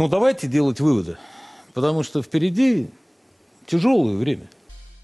Ну, давайте делать выводы, потому что впереди тяжелое время.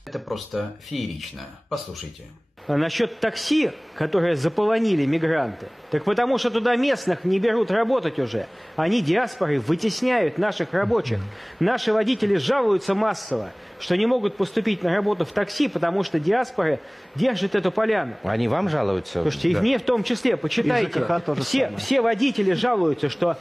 Это просто феерично. Послушайте. А насчет такси, которые заполонили мигранты, так потому что туда местных не берут работать уже. Они диаспоры вытесняют наших рабочих. Наши водители жалуются массово, что не могут поступить на работу в такси, потому что диаспоры держат эту поляну. Они вам жалуются? Слушайте, и мне в том числе, почитайте. Все, самое. все водители жалуются, что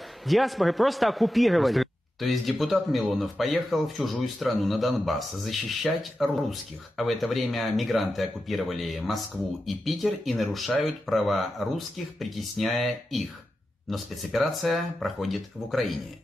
диаспоры просто оккупировали. То есть депутат Милонов поехал в чужую страну на Донбасс защищать русских, а в это время мигранты оккупировали Москву и Питер и нарушают права русских, притесняя их. Но спецоперация проходит в Украине.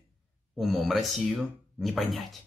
Умом Россию не понять.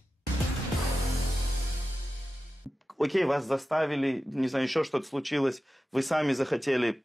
окей, вас заставили, не знаю, еще что-то случилось, вы сами захотели,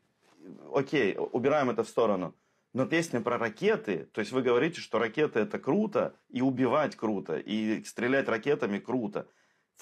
окей, убираем это в сторону. Но песня про ракеты, то есть вы говорите, что ракеты это круто, и убивать круто, и стрелять ракетами круто.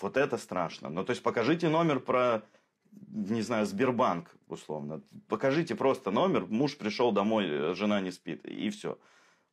Вот это страшно. Ну, то есть покажите номер про, не знаю, Сбербанк, условно. Покажите просто номер, муж пришел домой, э, жена не спит, и все.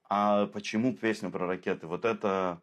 А почему песню про ракеты? Вот это,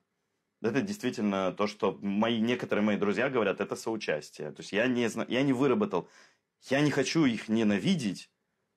это действительно то, что мои, некоторые мои друзья говорят, это соучастие. То есть я не, я не выработал, я не хочу их ненавидеть,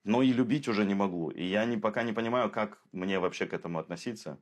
но и любить уже не могу. И я не, пока не понимаю, как мне вообще к этому относиться.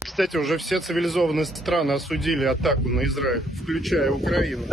Кстати, уже все цивилизованные страны осудили атаку на Израиль, включая Украину.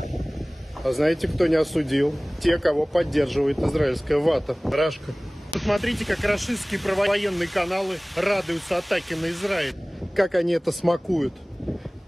А знаете, кто не осудил? Те, кого поддерживает израильская вата, Рашка. Посмотрите, как рашистские правовоенные каналы радуются атаке на Израиль. Как они это смакуют.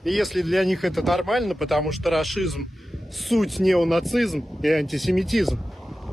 И если для них это нормально, потому что рашизм – суть неонацизм и антисемитизм,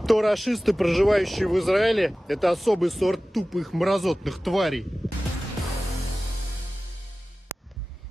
то рашисты, проживающие в Израиле, это особый сорт тупых мразотных тварей.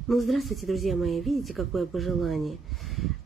Ну, здравствуйте, друзья мои. Видите, какое пожелание?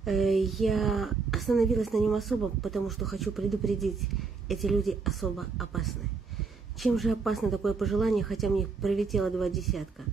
Э, Я остановилась на нем особо, потому что хочу предупредить, эти люди особо опасны. Чем же опасно такое пожелание, хотя мне прилетело два десятка?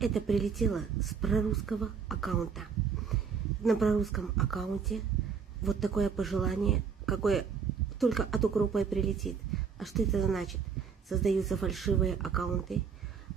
Это прилетело с прорусского аккаунта. На прорусском аккаунте вот такое пожелание, какое только от укропа и прилетит. А что это значит? Создаются фальшивые аккаунты,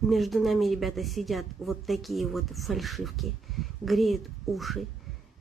между нами ребята сидят вот такие вот фальшивки, греют уши,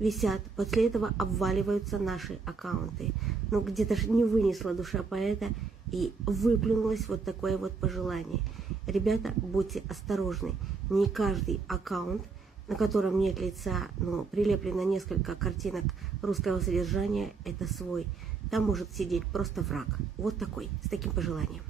висят, после этого обваливаются наши аккаунты. Но где-то ж не вынесла душа поэта и выплюнулось вот такое вот пожелание. Ребята, будьте осторожны. Не каждый аккаунт, на котором нет лица, но прилеплено несколько картинок русского содержания, это свой. Там может сидеть просто враг. Вот такой, с таким пожеланием.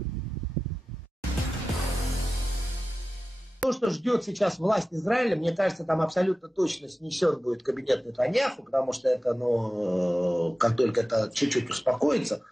То, что ждет сейчас власть Израиля, мне кажется, там абсолютно точно снесен будет кабинет Нетаньяху, потому что это, ну, э, как только это чуть-чуть успокоится,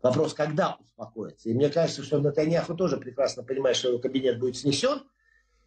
вопрос, когда успокоится. И мне кажется, что Нетаньяху тоже прекрасно понимает, что его кабинет будет снесен,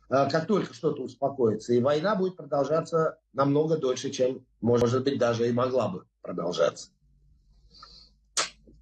э, как только что-то успокоится. И война будет продолжаться намного дольше, чем, может быть, даже и могла бы продолжаться.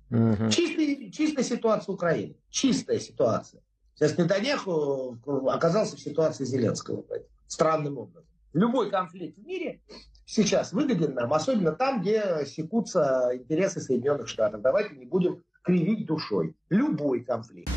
Чистая, чистая ситуация Украины. Чистая ситуация. Сейчас Нетаньяху оказался в ситуации Зеленского. Странным образом. Любой конфликт в мире сейчас выгоден нам, особенно там, где секутся интересы Соединенных Штатов. Давайте не будем кривить душой. Любой конфликт.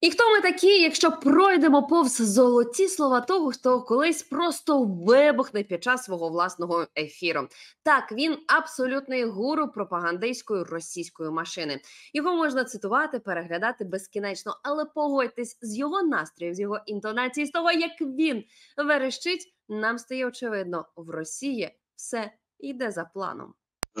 І хто ми такі, якщо пройдемо повз золоті слова того, хто колись просто вибухне під час свого власного ефіру? Так, він абсолютний гуру пропагандистської російської машини. Його можна цитувати, переглядати безкінечно, але погодьтесь з його настроїв, з його інтонації, з того, як він верещить, нам стає очевидно, в Росії все йде за планом. в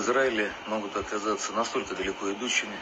Израиле могут оказаться настолько далеко идущими,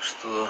что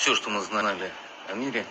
все, что мы знали о мире,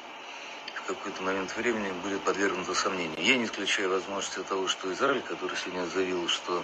в какой-то момент времени будет подвергнуто сомнению. Я не исключаю возможности того, что Израиль, который сегодня заявил, что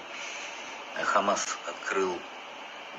Хамас открыл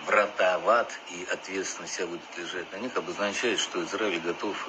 врата в ад и ответственность вся будет лежать на них, обозначает, что Израиль готов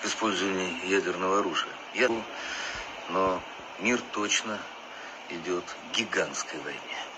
к использованию ядерного оружия. Я, но мир точно идет к гигантской войне.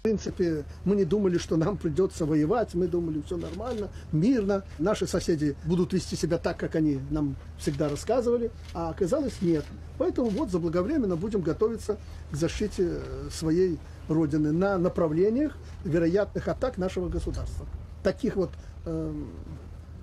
В принципе, мы не думали, что нам придется воевать, мы думали, все нормально, мирно, наши соседи будут вести себя так, как они нам всегда рассказывали, а оказалось нет. Поэтому вот заблаговременно будем готовиться к защите э, своей родины на направлениях вероятных атак нашего государства. Таких вот э,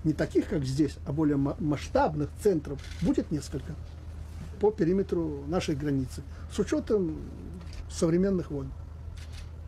не таких, как здесь, а более масштабных центров будет несколько по периметру нашей границы с учетом современных войн.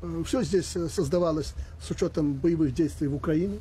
Э, Все здесь э, создавалось с учетом боевых действий в Украине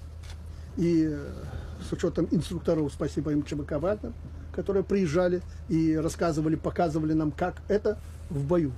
и э, с учетом инструкторов, спасибо им ЧВК «Вагнер», которые приезжали и рассказывали, показывали нам, как это в бою.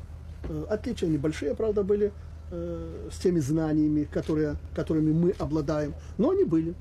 Отличия небольшие, правда, были с теми знаниями, которые, которыми мы обладаем, но они были.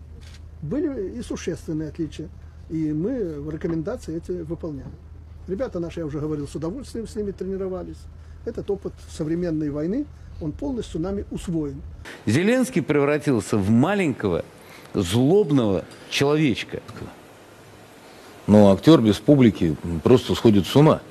Были и существенные отличия, и мы рекомендации эти выполняли. Ребята наши, я уже говорил, с удовольствием с ними тренировались. Этот опыт современной войны, он полностью нами усвоен. Зеленский превратился в маленького, злобного человечка. Но актер без публики просто сходит с ума.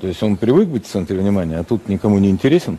То есть он привык быть в центре внимания, а тут никому не интересен.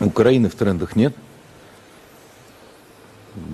Украины в трендах нет.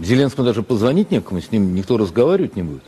Зеленскому даже позвонить некому, с ним никто разговаривать не будет.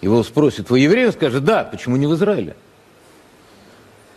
Его спросят, вы еврей? Он скажет, да, почему не в Израиле?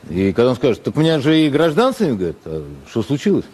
И когда он скажет, так у меня же и гражданство, он говорит, а что случилось?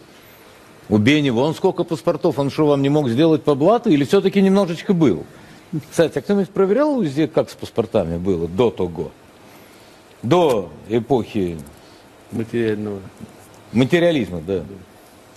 У Бени вон сколько паспортов, он что, вам не мог сделать по блату или все-таки немножечко был? Кстати, а кто-нибудь проверял везде, как с паспортами было до того? До эпохи... Материального. Материализма, да.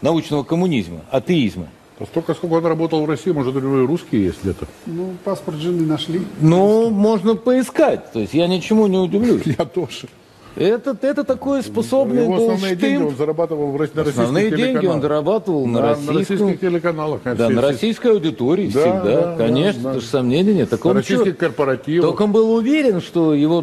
Научного коммунизма, атеизма. Столько, сколько он работал в России, может, и русские есть где-то. Ну, паспорт жены нашли. Ну, можно поискать. То есть я ничему не удивлюсь. Я тоже. Это, это такой способный Его был основные штымп. деньги он зарабатывал в, на российских Основные деньги он зарабатывал на, на российском, российских телеканалах. да, все- на российской аудитории Да, всегда, да, конечно, да, да. сомнений нет. Так На он российских корпоративах. Только он был уверен, что его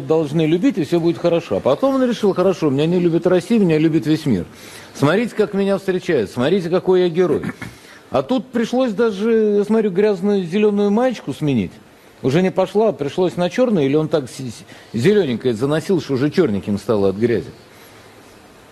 должны любить, и все будет хорошо. А потом он решил, хорошо, меня не любит Россия, меня любит весь мир. Смотрите, как меня встречают, смотрите, какой я герой. А тут пришлось даже, я смотрю, грязную зеленую маечку сменить. Уже не пошла, пришлось на черную, или он так зелененькое заносил, что уже черненьким стало от грязи.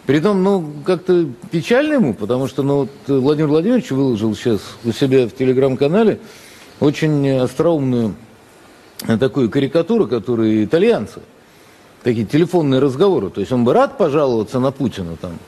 Притом, ну, как-то печально ему, потому что, ну, вот Владимир Владимирович выложил сейчас у себя в телеграм-канале очень остроумную э, такую карикатуру, которую итальянцы, такие телефонные разговоры. То есть он бы рад пожаловаться на Путина там.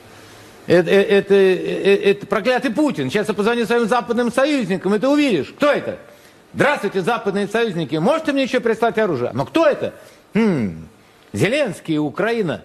Это, э- это, э- это проклятый Путин. Сейчас я позвоню своим западным союзникам, и ты увидишь. Кто это? Здравствуйте, западные союзники. Можете мне еще прислать оружие? Но кто это? Хм, Зеленский, Украина.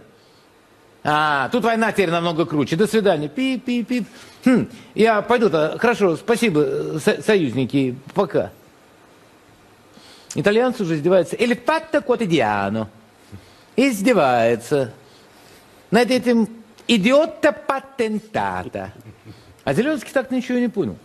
А, тут война теперь намного круче. До свидания. Пип-пип-пип. Хм, я пойду-то. Хорошо, спасибо, со- союзники. Пока. Итальянцы уже издеваются. Или фатто quotidiano. Издевается. Над этим идиота патентата. А Зеленский так ничего не понял.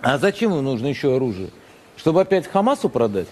А зачем ему нужно еще оружие? Чтобы опять Хамасу продать?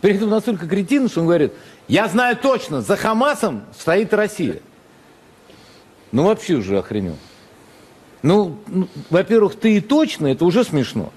При этом настолько кретин, что он говорит, я знаю точно, за Хамасом стоит Россия. Ну вообще уже охренел. Ну, ну, во-первых, ты и точно, это уже смешно.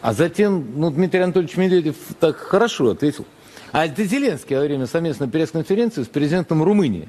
А затем, ну, Дмитрий Анатольевич Медведев так хорошо ответил. А это Зеленский во время совместной пресс-конференции с президентом Румынии.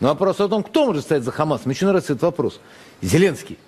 На вопрос о том, кто может стоять за Хамас, мне очень нравится этот вопрос. Зеленский.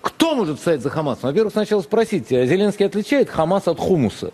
Кто может стоять за Хамас? Во-первых, сначала спросите, а Зеленский отличает Хамас от хумуса?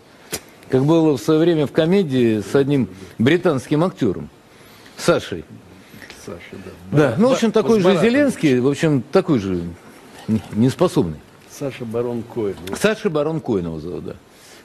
Как было в свое время в комедии с одним британским актером, Сашей. Саша, да. Да, ну, в общем, такой же. Зеленский, в общем, такой же не- неспособный. Саша Барон Коэн. Саша Барон его зовут, да.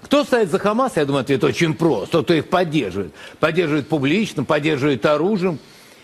Кто стоит за Хамас? Я думаю, ответ очень прост. Кто их поддерживает. Поддерживает публично, поддерживает оружием.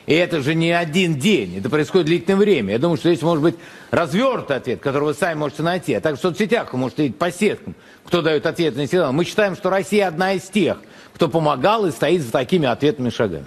И это же не один день, это происходит длительное время. Я думаю, что здесь может быть развертый ответ, который вы сами можете найти. А также в соцсетях вы можете видеть по сеткам, кто дает ответы на сигнал. Мы считаем, что Россия одна из тех, кто помогал и стоит за такими ответными шагами.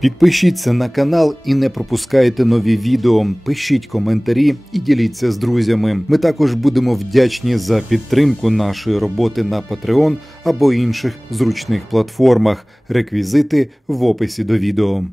Підпишіться на канал і не пропускайте нові відео. Пишіть коментарі і діліться з друзями. Ми також будемо вдячні за підтримку нашої роботи на Patreon або інших зручних платформах. Реквізити в описі до відео.